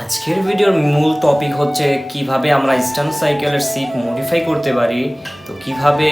আজকের ভিডিওর মূল টপিক হচ্ছে কীভাবে আমরা স্টান সাইকেলের সিট মডিফাই করতে পারি। তো কীভাবে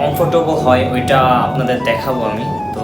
কমফোর্টেবল হয় ওইটা আপনাদের দেখাবো আমি। তো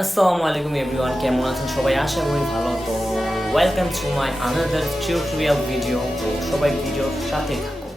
আসসালামু আলাইকুম এভরিওয়ান কেমন আছেন সবাই? আশা করি ভালো। তো welcome to my another tutorial video তো সবাই ভিডিওর সাথে থাকো।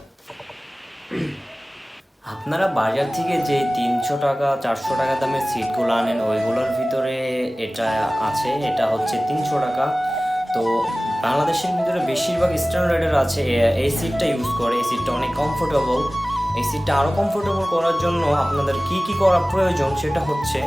আপনারা বাজার থেকে যে তিনশো টাকা, চারশো টাকা দামের সিটগুলো আনেন, ওইগুলোর ভিতরে এটা আছে। এটা হচ্ছে তিনশো টাকা। তো বাংলাদেশের ভিতরে বেশিরভাগ স্ট্যান্ডার্ডের আছে এই সিটটা ইউজ করে, এই সিটটা অনেক কমফোর্টেবল এই সিটটা আরও কমফোর্টেবল করার জন্য আপনাদের কি কি করা প্রয়োজন সেটা হচ্ছে,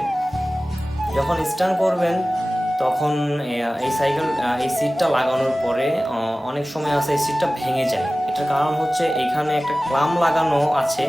যখন স্ট্যান্ড করবেন, তখন এই সাইকেল এই সিটটা লাগানোর পরে অনেক সময় আছে এই সিটটা ভেঙে যায়। এটার কারণ হচ্ছে এইখানে একটা ক্লাম লাগানো আছে,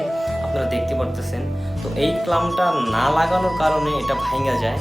আপনারা দেখতে পারতেছেন। তো এই ক্লামটা না লাগানোর কারণে এটা ভেঙে যায়।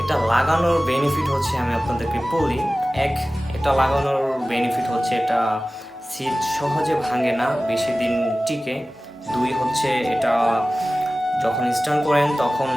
এটা লাগানোর বেনিফিট হচ্ছে, আমি আপনাদেরকে বলি। এক, এটা লাগানোর বেনিফিট হচ্ছে, এটা শীত সহজে ভাঙে না, বেশি দিন টিকে। দুই হচ্ছে, এটা যখন স্টার্ন করেন, তখন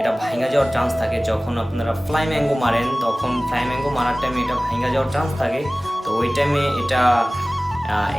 এটা ভাঙা যাওয়ার চান্স থাকে। যখন আপনারা ফ্লাই ম্যাঙ্গো মারেন, তখন ফ্লাই ম্যাঙ্গো মারার টাইমে এটা ভাঙা যাওয়ার চান্স থাকে। তো ওই টাইমে এটা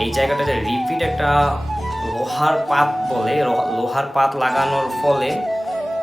এই জায়গাটাতে রিপিট একটা লোহার পাত বলে লোহার পাত লাগানোর ফলে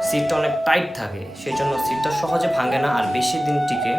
সিটটা অনেক টাইট থাকে সেই জন্য সিটটা সহজে ভাঙে না আর বেশি দিন টিকে।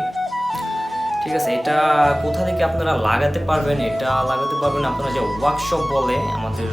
ঠিক আছে, এটা কোথা থেকে আপনারা লাগাতে পারবেন? এটা লাগাতে পারবেন আপনারা যে ওয়ার্কশপ বলে আমাদের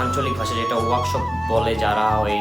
আঞ্চলিক ভাষায় যেটা ওয়ার্কশপ বলে যারা ওই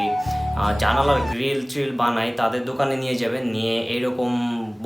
জানালার গ্রিল ট্রিল বানায়, তাদের দোকানে নিয়ে যাবেন, নিয়ে এইরকম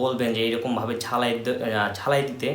বলবেন যে এইরকমভাবে ঝালাই ঝালাই দিতে।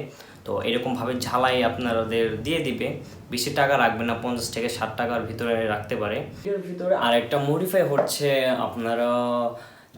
তো এরকমভাবে ঝালাই আপনাদের দিয়ে দিবে। বেশি টাকা রাখবে না, পঞ্চাশ থেকে ষাট টাকার ভিতরে রাখতে পারে। এর ভিতরে আরেকটা মডিফাই হচ্ছে আপনারা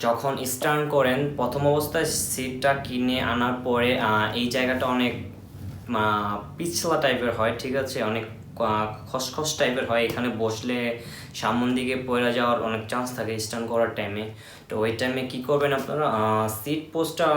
যখন স্টার্ন করেন, প্রথম অবস্থায় সিটটা কিনে আনার পরে এই জায়গাটা অনেক পিছলা টাইপের হয়, ঠিক আছে? অনেক খসখস টাইপের হয়। এখানে বসলে সামন দিকে পড়ে যাওয়ার অনেক চান্স থাকে স্টার্ন করার টাইমে তো ওই টাইমে কি করবেন আপনারা? সিট পোস্টটা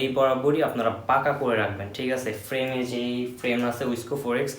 এই বরাবরই আপনারা পাকা করে রাখবেন, ঠিক আছে? ফ্রেমে যেই ফ্রেম আছে উইস্কো ফোরেক্স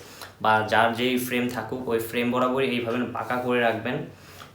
বা যার যেই ফ্রেম থাকুক, ওই ফ্রেম বরাবরই এইভাবে পাকা করে রাখবেন,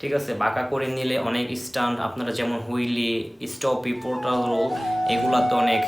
ঠিক আছে? বাঁকা করে নিলে অনেক স্টান্ট আপনারা যেমন হুইলি স্টপি পোর্টাল রোল এগুলাতে অনেক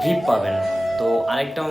গ্রিপ পাবেন। তো আরেকটা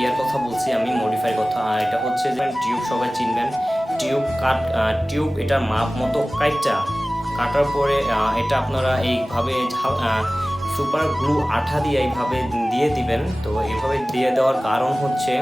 ইয়ার কথা বলছি আমি মডিফাই কথা। এটা হচ্ছে যে টিউব সবাই চিনবেন। টিউব কাট টিউব এটার মাপ মতো কাইটটা কাটার পরে এটা আপনারা এইভাবে সুপার গ্লু আঠা দিয়ে এইভাবে দিয়ে দিবেন। তো এইভাবে দিয়ে দেওয়ার কারণ হচ্ছে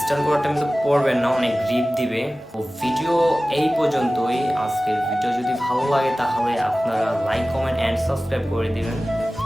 স্টার্ট করার টাইম তো পড়বেন না, অনেক গ্রিপ দিবে। তো ভিডিও এই পর্যন্তই। আজকের ভিডিও যদি ভালো লাগে তাহলে আপনারা লাইক কমেন্ট অ্যান্ড সাবস্ক্রাইব করে দিবেন।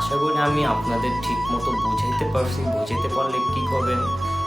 আশা করি আমি আপনাদের ঠিক মতো বুঝাইতে পারছি, বুঝাইতে পারলে কী করবেন?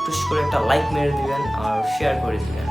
টুস করে একটা লাইক মেরে দিবেন আর শেয়ার করে দিবেন।